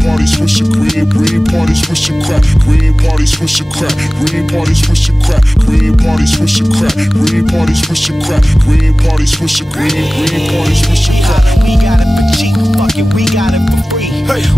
party swishing green, green party swishercrat, green party swishercrat, green party swishercrat, green party swishercrat, green party swishercrat, green party swishing green, green party swishercrat. We got it for cheap, fuck it, we got it for free.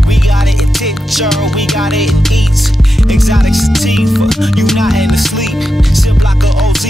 We got it in Titcher, we got it in Eats. Exotic sativa, you not in the sleep. Ziploc or OZ,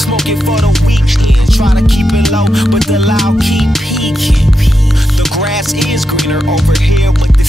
smoke it for the weekend. Try to keep it low, but the loud keep peaking. The grass is greener over here, but this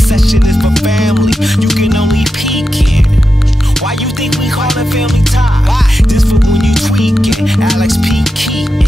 think we family time? Why? This for when you tweaking. Alex P. Keaton.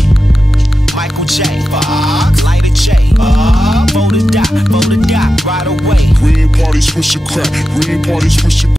Michael J. Fox. Light a J. Uh, vote a dot, vote a dot right away. Green party swishercrat, green party swishing